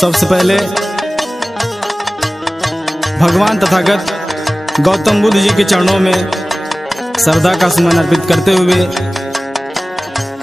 सबसे पहले भगवान तथागत गौतम बुद्ध जी के चरणों में श्रद्धा का सुमन अर्पित करते हुए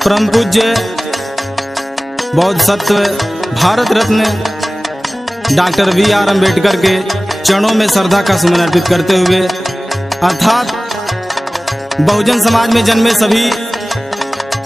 परम पूज्य बौद्ध सत्व Bharat Ratna doctor V R Ambedkar के चरणों में श्रद्धा का सुमन अर्पित करते हुए अर्थात बहुजन समाज में जन्मे सभी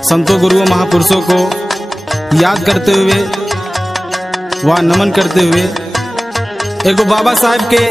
संतों, गुरुओं, महापुरुषों को याद करते हुए व नमन करते हुए एगो बाबा साहब के,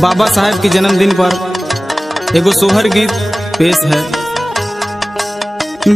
बाबा साहब के जन्मदिन पर एगो सोहर गीत पेश है।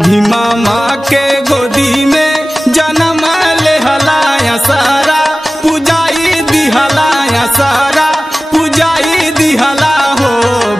भीमा माँ के गोदी में जन्म ले हलाया सारा, पुजाई दिहलाया सारा, पुजाई दिहला हो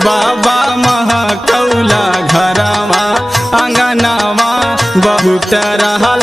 बाबा महाकौला घरवा अंगनावा बहुत रहला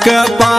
Kapal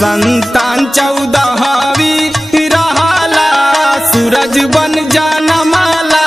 संतान चौदहवी रहला। सूरज बन जाना माला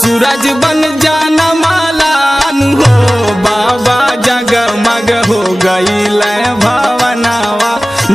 सूरज बन जाना माला नु हो बाबा जगमग हो गईल भवनावा।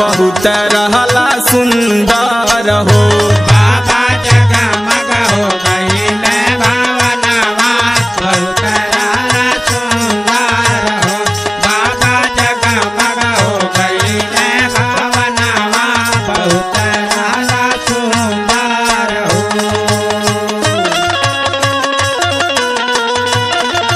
बहुत रहला सुंदर हो।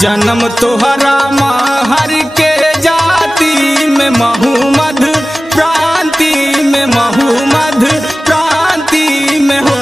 जन्म तोहरा महर के जाति में महुमध प्रांति में महुमध प्रांति में हो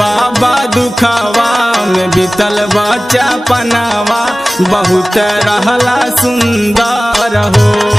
बाबा दुखावा में बीतल बच्चा पनावा, बहुत रहला सुंदर हो।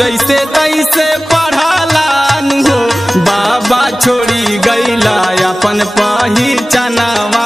जैसे तैसे पढ़ाला हो। बाबा छोड़ी गैला अपन पहिचनावा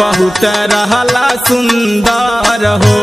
बहुत रहला सुंदर हो।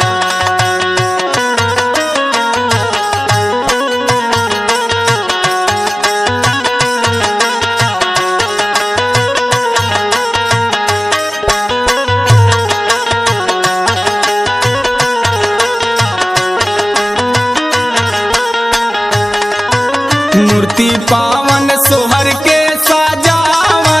पावन सोहर के सजावे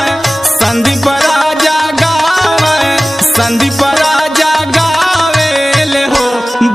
पर राजा राजा गावे हो।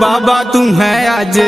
बाबा तू है आज,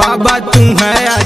बाबा तू है आज।